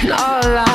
知道了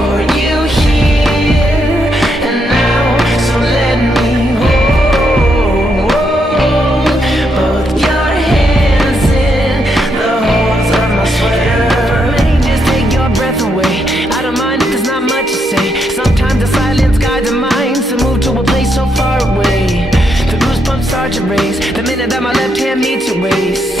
start to race. The minute that my left hand meets your waist.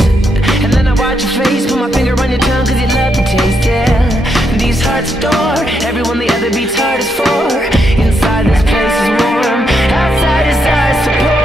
And then I watch your face, put my finger on your tongue Cause you love the taste, yeah. These hearts adore, everyone the other beats hardest for. Inside this place is warm, outside is ice so